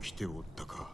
起きておったか。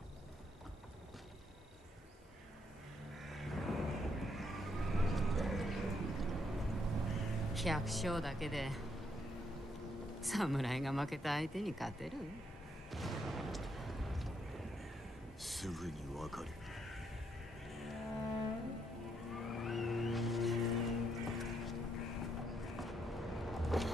百姓だけで侍が負けた相手に勝てる？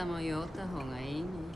あんたも酔った方がいいね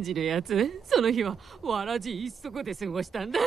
ンジのやつ？その日はわらじ一足で過ごしたんだ。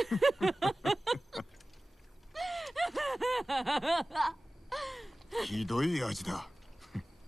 ひどい味だ。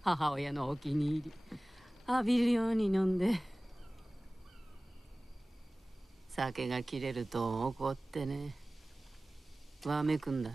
母親のお気に入り。浴びるように飲んで。酒が切れると怒ってね。わめくんだ。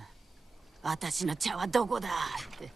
私の茶はどこだ？って。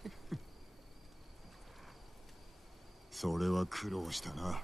それは苦労したな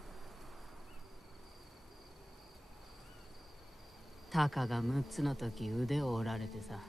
タカが6つの時腕を折られてさ。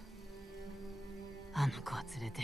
あの子は連れて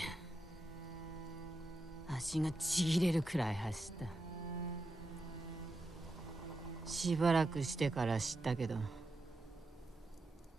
足がちぎれるくらい走った。しばらくしてから知ったけど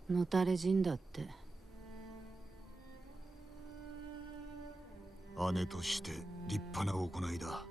のたれ死んだって。姉として立派な行いだ。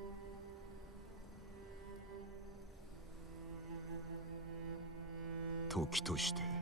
時として。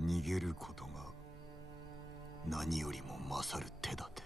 逃げることが何よりも勝る手立て。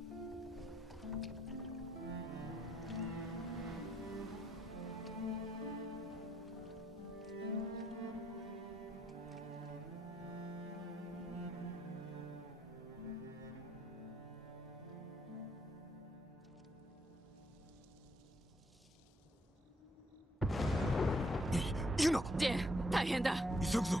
ユナジェン大変だ。急ぐぞ。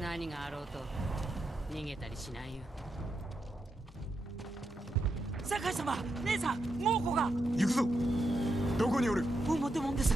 何があろうと逃げたりしないよ。酒井様姉さん猛虎が。行くぞ。どこにおる？表門です。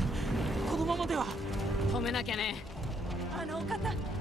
このままでは。止めなきゃね。あのお方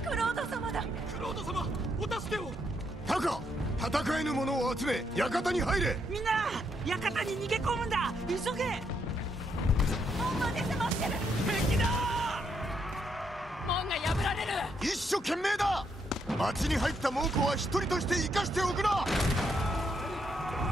クロード様だ。クロード様お助けを。タカ戦えぬ者を集め館に入れ。みんな館に逃げ込むんだ。急げ門まで迫ってる敵だ門が破られる一生懸命だ町に入った猛虎は一人として生かしておくな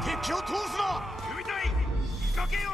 敵を通すな組隊仕掛けよ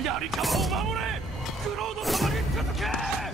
う槍川を守れクロード様に続け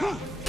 ジ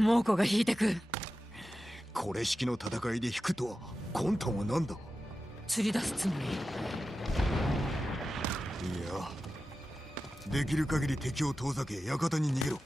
猛虎が引いてく。これ式の戦いで引くとは。魂胆は何だ。釣り出すつもり。いやできる限り敵を遠ざけ館に逃げろ。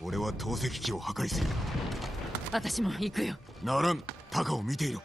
俺は投石機を破壊する。私も行くよ。ならんタカを見ていろ。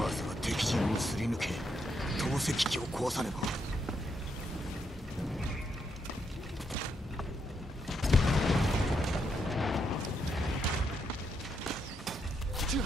まずは敵陣をすり抜け投石機を壊さねば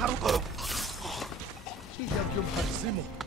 Hauke. Ich hab Jungfrau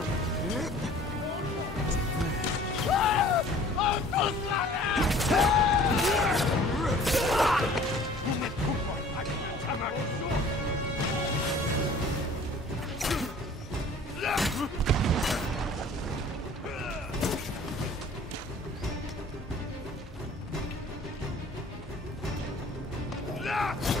Ah!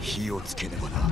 火をつけねばな。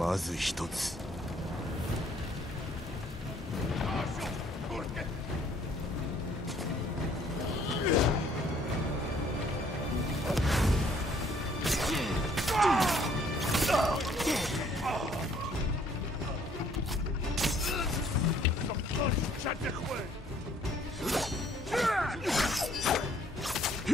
まず一つ。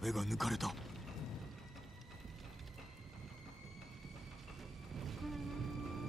壁が抜かれた。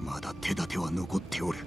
まだ手立ては残っておる。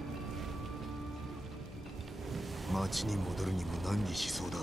町に戻るにも難儀しそうだ。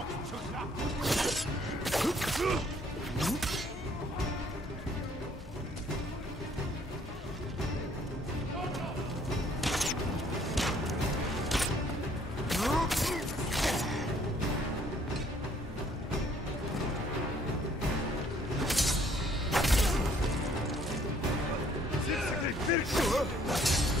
い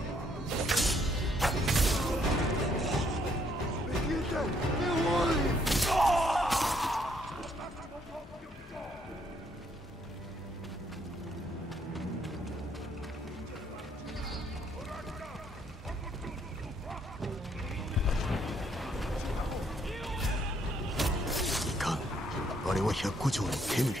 百古城の手ぬれ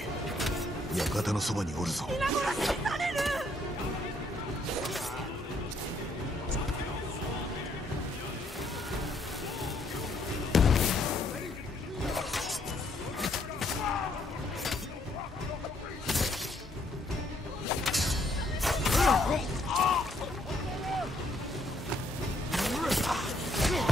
館のそばにおるぞ。皆殺し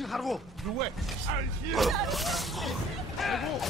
지금 하라고. 누구해? 아, 예. 하라고.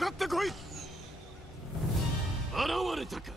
かかってこい。現れたか。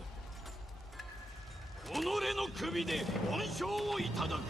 己の首で恩賞をいただく。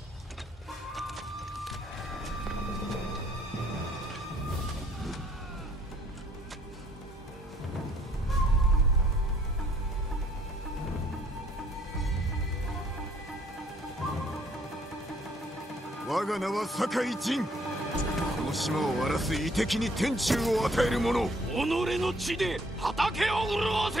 我が名は酒井仁。この島を荒らす遺敵に天誅を与える者。己の血で畑を潤せ。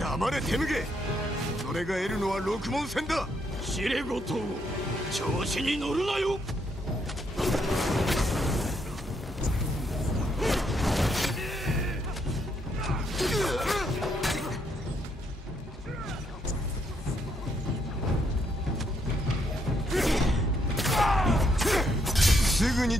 黙れ手抜け。己が得るのは六門戦だ。知れごとを調子に乗るなよ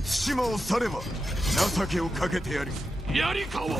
すぐに対馬を去れば情けをかけてやる。槍川を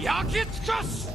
焼き尽かす！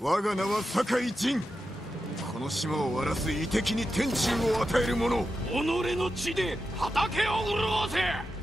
我が名は酒井仁。この島を荒らす遺敵に天誅を与える者。己の血で畑を潤せ。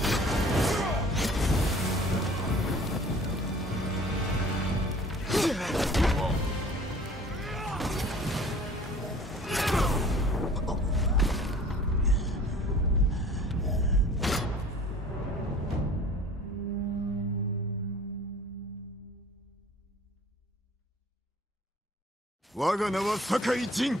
我が名は堺井仁。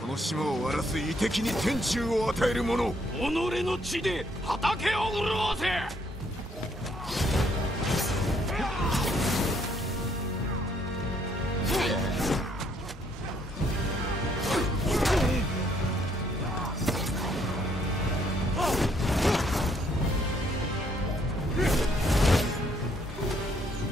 この島を荒らす遺敵に天誅を与える者。己の地で畑を潤せ。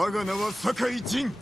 我が名は酒井仁。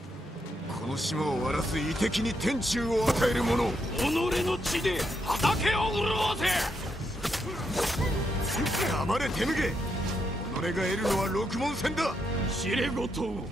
この島を荒らす遺敵に天誅を与える者。己の血で畑を潤せ黙れ手向け。己が得るのは六門戦だ。知れごと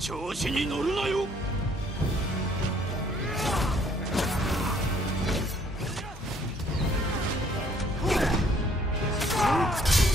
調子に乗るなよ。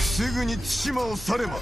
すぐに対馬を去れば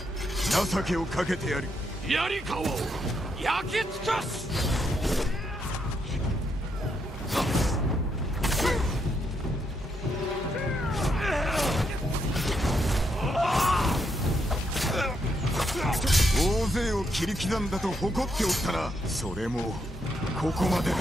情けをかけてやる槍川を焼き尽かす。大勢を切り刻んだと誇っておったな。それもここまでだ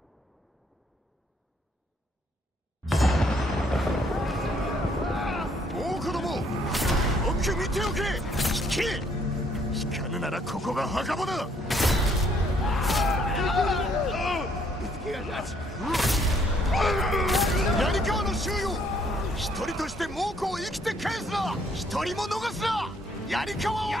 一人も逃すな。槍川を守れ。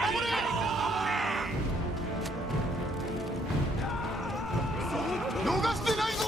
逃してないぞ。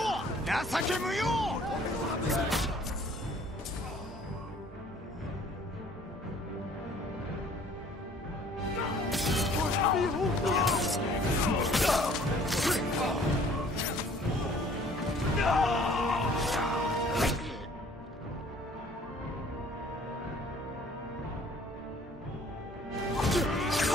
情け無用。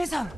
姉さん。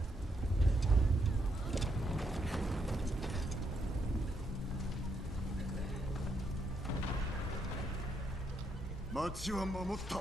町は守った。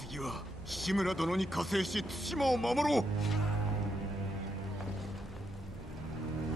次は志村殿に加勢し対馬を守ろう。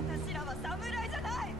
私らは侍じゃない。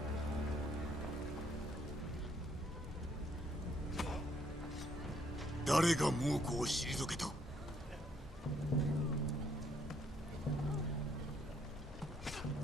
誰が猛虎を退け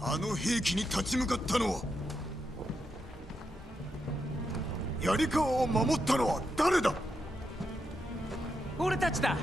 あの兵器に立ち向かったのは槍川を守ったのは誰だ？俺たちだ。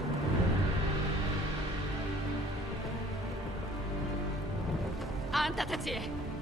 あんたたち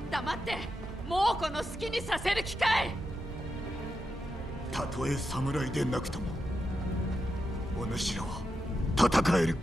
黙って猛虎の好きにさせる気かいたとえ侍でなくともお主らは戦える。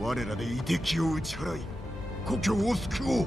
我らで遺敵を打ち払い故郷を救おう。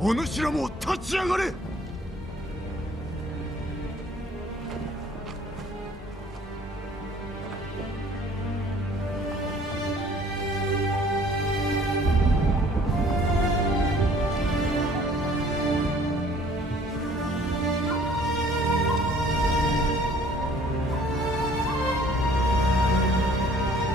お主らも立ち上がれ。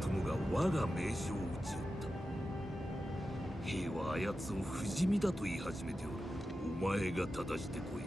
友が我が名将を撃ちおった。兵はあやつを不死身だと言い始めておる。お前が正してこい。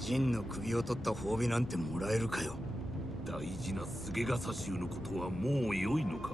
ジンの首を取った褒美なんてもらえるかよ。大事な菅笠衆のことはもう良いのか。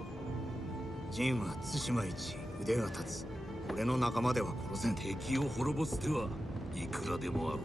ジンは対馬一腕が立つ。俺の仲間では殺せん。敵を滅ぼす手はいくらでもあろう。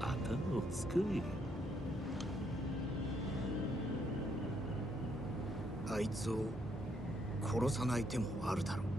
頭を使えあいつを殺さない手もあるだろう。